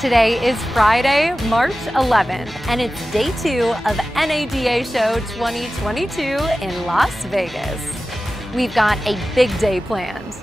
Today is Friday, March 11th, and it's day two of NADA Show 2022 in Las Vegas. We've got a big day planned.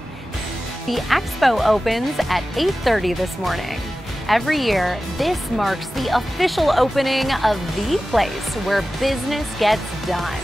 The expo opens at 8.30 this morning. Every year, this marks the official opening of the place where business gets done.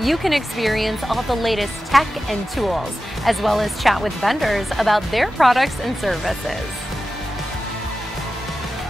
You can experience all the latest tech and tools, as well as chat with vendors about their products and services.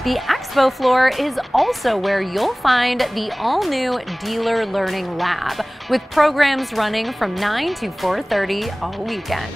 The expo floor is also where you'll find the all-new Dealer Learning Lab with programs running from 9 to 4.30 all weekend.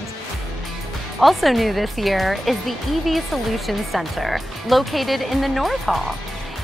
Also new this year is the EV Solutions Center, located in the North Hall.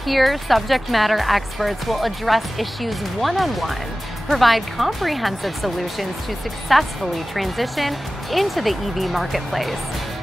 Here, subject matter experts will address issues one-on-one, -on -one, provide comprehensive solutions to successfully transition into the EV marketplace.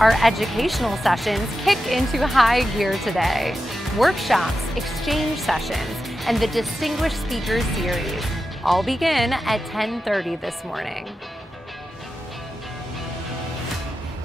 Our educational sessions kick into high gear today. Workshops, exchange sessions, and the Distinguished Speakers Series all begin at 10.30 this morning.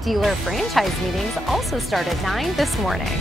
Dealer franchise meetings also start at 9 this morning.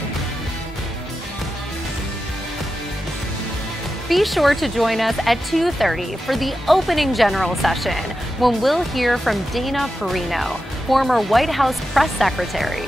Be sure to join us at 2.30 for the opening general session when we'll hear from Dana Perino, former White House press secretary.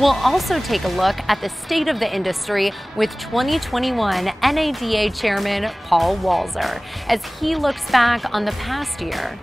We'll also take a look at the state of the industry with 2021 NADA Chairman Paul Walser as he looks back on the past year.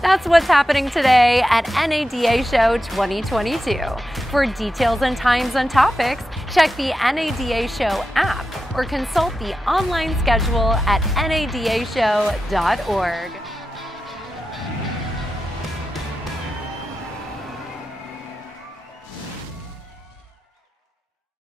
That's what's happening today at NADA Show 2022. For details and times and topics, check the NADA Show app or consult the online schedule at nadashow.org.